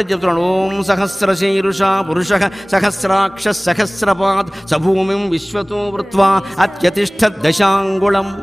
చెప్తున్నాడు. ఓం సహస్రశీరుష పురుష సహస్రాక్ష సహస్రపాద్ సభూమిం విశ్వతో వృత్వా అత్యతిష్ట దశాంగుళం.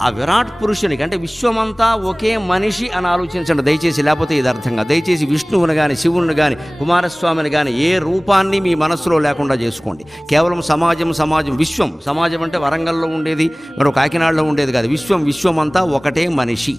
ఆ విరాట్ పురుషునికి అంటే విశ్వమంతా ఒకే మనిషి అని ఆలోచించండి. దయచేసి లేకపోతే ఇది అర్థంగా దయచేసి విష్ణువుని కానీ శివుని కానీ కుమారస్వామిని కానీ ఏ రూపాన్ని మీ మనస్సులో లేకుండా చేసుకోండి. కేవలం సమాజం సమాజం విశ్వం. సమాజం అంటే వరంగల్లో ఉండేది మరో కాకినాడలో ఉండేది కాదు. విశ్వం విశ్వమంతా ఒకటే మనిషి.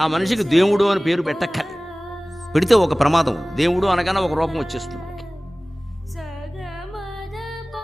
ఆ మనిషికి దేవుడు అని పేరు పెట్టక్కర్లేదు. పెడితే ఒక ప్రమాదం దేవుడు అనగానే ఒక రూపం వచ్చేస్తుంది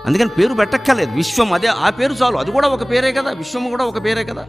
అందుకని పేరు పెట్టక్కర్లేదు. విశ్వం అదే ఆ పేరు చాలు. అది కూడా ఒక పేరే కదా. విశ్వం కూడా ఒక పేరే కదా.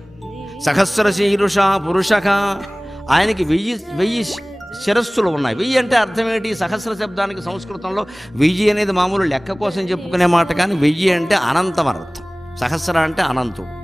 సహస్ర శీరుష పురుషక ఆయనకి వెయ్యి వెయ్యి శిరస్సులు ఉన్నాయి. వెయ్యి అంటే అర్థం ఏంటి? సహస్ర శబ్దానికి సంస్కృతంలో వెయ్యి అనేది మామూలు లెక్క కోసం చెప్పుకునే మాట కానీ వెయ్యి అంటే అనంతం అర్థం సహస్ర అంటే అనంతుడు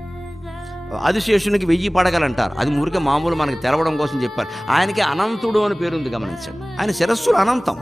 ఆదిశేషునికి వెయ్యి పడగలంటారు అది మురికి మామూలు మనకి తెరవడం కోసం చెప్పారు. ఆయనకి అనంతుడు అని పేరుంది గమనించండి. ఆయన శిరస్సులు అనంతం.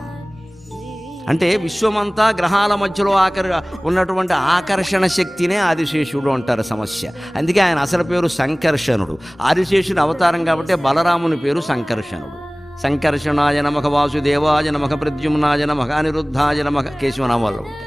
అంటే విశ్వమంతా గ్రహాల మధ్యలో ఆకర్ ఉన్నటువంటి ఆకర్షణ శక్తినే ఆదిశేషుడు అంటారు సమస్య. అందుకే ఆయన అసలు పేరు సంకర్షణుడు. ఆదిశేషుని అవతారం కాబట్టి బలరాముని పేరు సంకర్షణుడు. సంకర్షణాయ నమక వాసుదేవాయ నమక ప్రద్యుమ్నాయ నమక అనిరుద్ధాయ నమక కేశవనామాల్లో ఉంటాయి.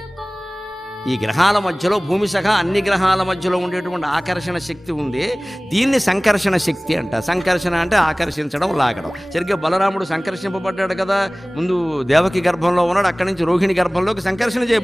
ఈ గ్రహాల మధ్యలో భూమి సహా అన్ని గ్రహాల మధ్యలో ఉండేటువంటి ఆకర్షణ శక్తి ఉంది. దీన్ని సంకర్షణ శక్తి అంట. సంకర్షణ అంటే ఆకర్షించడం లాగడం. సరిగ్గా బలరాముడు సంకర్షింపబడ్డాడు కదా. ముందు దేవకి గర్భంలో ఉన్నాడు అక్కడి నుంచి రోహిణి గర్భంలోకి సంకర్షణ చేయ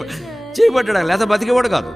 చేయబడ్డాడు. లేదా బతికేవాడు కాదు.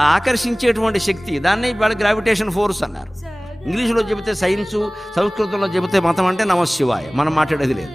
ఆ ఆకర్షించేటువంటి శక్తి దాన్ని వాళ్ళు గ్రావిటేషన్ ఫోర్స్ అన్నారు. ఇంగ్లీషులో చెబితే సైన్సు సంస్కృతంలో చెబితే మతం అంటే నమశివాయ. మనం మాట్లాడేది లేదు.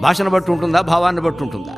భాషను బట్టి ఉంటుందా భావాన్ని బట్టి ఉంటుందా?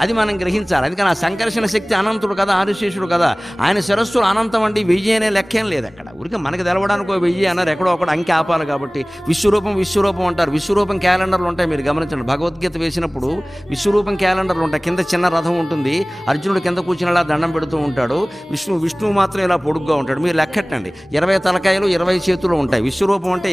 అది మనం గ్రహించాలి. అందుకని ఆ సంకర్షణ శక్తి అనంతుడు కదా ఆదిశేషుడు కదా ఆయన శిరస్సులు అనంతం అండి వెయ్యి అనే లెక్కేం లేదు అక్కడ. ఊరికి మనకి తెలవడానికి ఒక వెయ్యి అన్నారు ఎక్కడో ఒకటి అంకె ఆపాలి కాబట్టి. విశ్వరూపం విశ్వరూపం అంటారు. విశ్వరూపం క్యాలెండర్లు ఉంటాయి మీరు గమనించండి. భగవద్గీత వేసినప్పుడు విశ్వరూపం క్యాలెండర్లు ఉంటాయి. కింద చిన్న రథం ఉంటుంది. అర్జునుడు కింద కూర్చునేలా దండం పెడుతూ ఉంటాడు. విష్ణు విష్ణువు మాత్రం ఇలా పొడుగ్గా ఉంటాడు. మీరు లెక్కెట్టండి. ఇరవై తలకాయలు ఇరవై చేతులు ఉంటాయి. విశ్వరూపం అంటే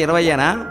ఇరవైయేనా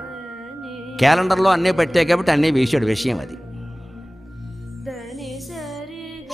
క్యాలెండర్లో అన్నీ పెట్టాయి కాబట్టి అన్నీ వేసాడు విషయం అది.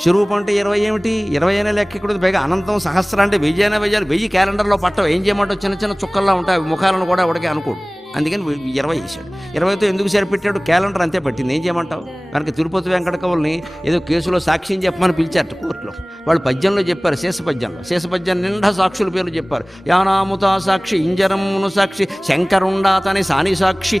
స్వరూపం అంటే ఇరవై ఏమిటి? ఇరవై అయినా లెక్క ఇక్కడ పైగా అనంతం సహస్ర అంటే వెయ్యి అయినా వెయ్యాలి వెయ్యి క్యాలెండర్లో పట్టం. ఏం చేయమంటావు? చిన్న చిన్న చుక్కల్లా ఉంటాయి. ముఖాలను కూడా ఎవడికి అనుకోడు. అందుకని ఇరవై చేశాడు. ఇరవైతో ఎందుకు సరిపెట్టాడు క్యాలెండర్ అంతే పట్టింది. ఏం చేయమంటావు? మనకి తిరుపతి వెంకటకవుల్ని ఏదో కేసులో సాక్ష్యం చెప్పమని పిలిచారు కోర్టులో. వాళ్ళు పద్యంలో చెప్పారు శేషపద్యంలో శేషపద్యం నిండా సాక్షుల పేర్లు చెప్పారు. యానాముతా సాక్షి ఇంజరమును సాక్షి శంకరుండాతని సాని సాక్షి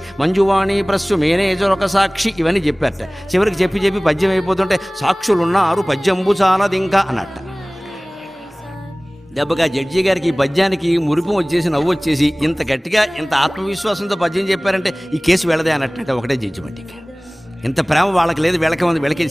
మంజువాణి ప్రస్సు మేనేజర్ ఒక సాక్షి ఇవన్నీ చెప్పారట. చివరికి చెప్పి చెప్పి పద్యం అయిపోతుంటే సాక్షులున్నారు పద్యంబు చాలది ఇంకా అన్నట్ట. దెబ్బగా జడ్జి గారికి ఈ పద్యానికి మురిపం వచ్చేసి నవ్వు వచ్చేసి ఇంత గట్టిగా ఇంత ఆత్మవిశ్వాసంతో పద్యం చెప్పారంటే ఈ కేసు వెళ్ళదే అన్నట్టు ఒకటే జడ్జిమెంట్ ఇక. ఇంత ప్రేమ వాళ్ళకి లేదు వీళ్ళకి ఉంది వీళ్ళకి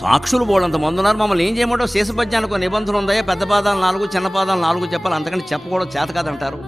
సాక్షులు పోలంత మంది ఉన్నారు. మమ్మల్ని ఏం చేయమంటావు? శేషపద్యానికి ఒక నిబంధన ఉందా పెద్ద పాదాలు నాలుగు చిన్న పాదాలు నాలుగు చెప్పాలి. అంతకంటే చెప్పకూడదు చేత కాదంటారు.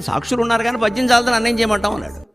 సాక్షులు ఉన్నారు కానీ పద్యం చాలదని అన్నేం చేయమంటాం అన్నాడు.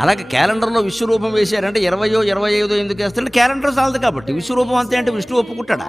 అలాగే క్యాలెండర్లో విశ్వరూపం వేశారంటే ఇరవయో ఇరవై ఐదో ఎందుకు వేస్తారంటే క్యాలెండర్ చాలదు కాబట్టి. విశ్వరూపం అంతే అంటే విష్ణు ఒప్పుకుంటాడా?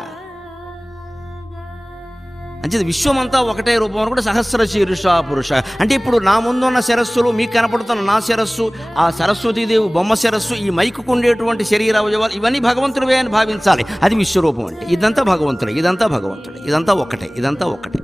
అంచేది విశ్వమంతా ఒకటే రూపం అని కూడా సహస్ర శీర్ష పురుష. అంటే ఇప్పుడు నా ముందున్న శిరస్సులు మీకు కనపడుతున్న నా శిరస్సు ఆ సరస్వతీదేవి బొమ్మ శిరస్సు ఈ మైకుకు ఉండేటువంటి శరీర అవయవాలు ఇవన్నీ భగవంతుడివే అని భావించాలి. అది విశ్వరూపం అంటే. ఇదంతా భగవంతుడే ఇదంతా భగవంతుడే ఇదంతా ఒకటే ఇదంతా ఒకటే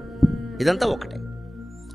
ఇదంతా ఒకటే.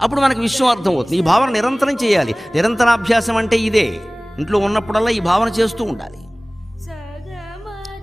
అప్పుడు మనకు విశ్వం అర్థం అవుతుంది ఈ భావన నిరంతరం చేయాలి. నిరంతరాభ్యాసం అంటే ఇదే. ఇంట్లో ఉన్నప్పుడల్లా ఈ భావన చేస్తూ ఉండాలి.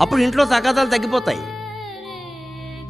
అప్పుడు ఇంట్లో తగాదాలు తగ్గిపోతాయి.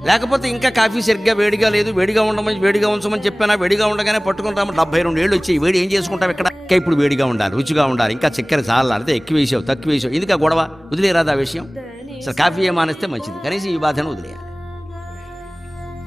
లేకపోతే ఇంకా కాఫీ సరిగ్గా వేడిగా లేదు. వేడిగా ఉండమని వేడిగా ఉంచమని చెప్పానా వేడిగా ఉండగానే పట్టుకుంటాము డెబ్బై రెండు ఏళ్ళు వచ్చి వేడి ఏం చేసుకుంటాం ఇక్కడ ఇంకా ఇప్పుడు వేడిగా ఉండాలి రుచిగా ఉండాలి. ఇంకా చక్కెర చాలా అంటే ఎక్కువ వేసావు తక్కువ వేసావు. ఎందుక గొడవ? వదిలేరాదా విషయం? అసలు కాఫీ ఏ మానేస్తే మంచిది. కనీసం ఈ బాధను వదిలేయాలి.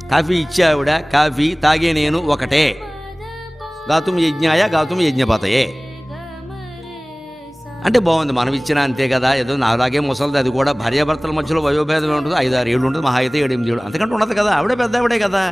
కాఫీ ఇచ్చావిడ కాఫీ తాగే నేను ఒకటే. గాతుం యజ్ఞాయ గాతుం యజ్ఞపతయే. అంటే బాగుంది మనం ఇచ్చినా అంతే కదా ఏదో నాలాగే ముసలిది అది కూడా భార్యాభర్తల మధ్యలో వయోభేదం ఉంటుంది ఐదు ఆరు ఏళ్ళు ఉంటుంది మహా అయితే ఏడు ఎనిమిది ఏడు అంతకంటే ఉండదు కదా ఆవిడే పెద్ద ఆవిడే కదా.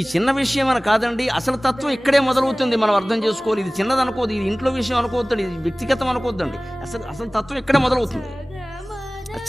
ఈ చిన్న విషయం అని కాదండి అసలు తత్వం ఇక్కడే మొదలవుతుంది మనం అర్థం చేసుకోవాలి ఇది చిన్నది అనుకోదు ఇది ఇంట్లో విషయం అనుకోవద్దండి ఇది వ్యక్తిగతం అనుకోవద్దండి అసలు అసలు తత్వం ఇక్కడే మొదలవుతుంది.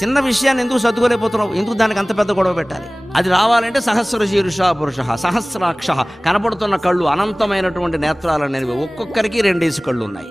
చిన్న విషయాన్ని ఎందుకు సర్దుకోలేకపోతున్నావు? ఎందుకు దానికి అంత పెద్ద గొడవ పెట్టాలి? అది రావాలంటే సహస్ర శీర్ష పురుష సహస్రాక్ష. కనపడుతున్న కళ్ళు అనంతమైనటువంటి నేత్రాలు అనేవి ఒక్కొక్కరికి రెండేసి కళ్ళు ఉన్నాయి.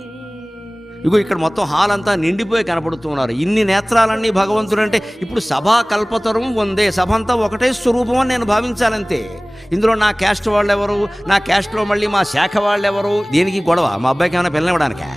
ఇగో ఇక్కడ మొత్తం హాల్ అంతా నిండిపోయి కనపడుతున్నారు ఇన్ని నేత్రాలన్నీ భగవంతుడు అంటే ఇప్పుడు సభా కల్పతరం ఉందే సభ అంతా ఒకటే స్వరూపం అని నేను భావించాలంతే. ఇందులో నా క్యాస్ట్ వాళ్ళు ఎవరు నా క్యాస్ట్లో మళ్ళీ మా శాఖ వాళ్ళు ఎవరు దీనికి గొడవ. మా అబ్బాయికి ఏమైనా పిల్లనివ్వడానికా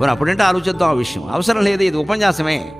మరి అప్పుడంటే ఆలోచిద్దాం ఆ విషయం. అవసరం లేదు ఇది ఉపన్యాసమే.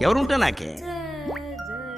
ఎవరుంటే నాకే?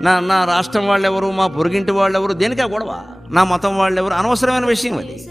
నా నా రాష్ట్రం వాళ్ళెవరు మా పొరుగింటి వాళ్ళు ఎవరు దేనికా గొడవ? నా మతం వాళ్ళెవరు? అనవసరమైన విషయం అది.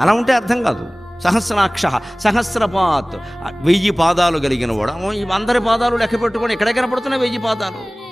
అలా ఉంటే అర్థం కాదు. సహస్రాక్ష సహస్రపాత్ వెయ్యి పాదాలు కలిగిన వాడు. అందరి పాదాలు లెక్క పెట్టుకొని ఎక్కడ కనపడుతున్నాయి వెయ్యి పాదాలు.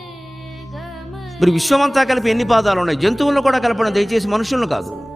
మరి విశ్వమంతా కలిపి ఎన్ని పాదాలు ఉన్నాయి? జంతువులను కూడా కలపడం దయచేసి మనుషులను కాదు.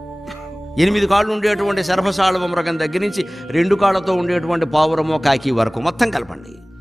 ఎనిమిది కాళ్ళు ఉండేటువంటి సర్పసాళవ మృగం దగ్గర నుంచి రెండు కాళ్ళతో ఉండేటువంటి పావురమో కాకి వరకు మొత్తం కలపండి.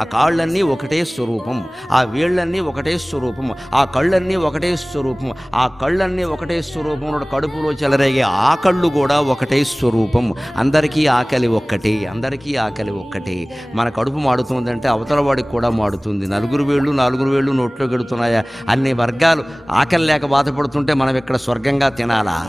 ఆ కాళ్ళన్నీ ఒకటే స్వరూపం ఆ వేళ్ళన్నీ ఒకటే స్వరూపం ఆ కళ్ళన్నీ ఒకటే స్వరూపం ఆ కళ్ళన్నీ ఒకటే స్వరూపం కడుపులో చెలరేగే ఆ కళ్ళు కూడా ఒకటే స్వరూపం. అందరికీ ఆకలి ఒక్కటే అందరికీ ఆకలి ఒక్కటే. మన కడుపు మాడుతుందంటే అవతల వాడికి కూడా మాడుతుంది. నలుగురు వేళ్ళు నాలుగురు వేళ్ళు నోట్లో గెడుతున్నాయా? అన్ని వర్గాలు ఆకలి లేక బాధపడుతుంటే మనం ఇక్కడ స్వర్గంగా తినాలా?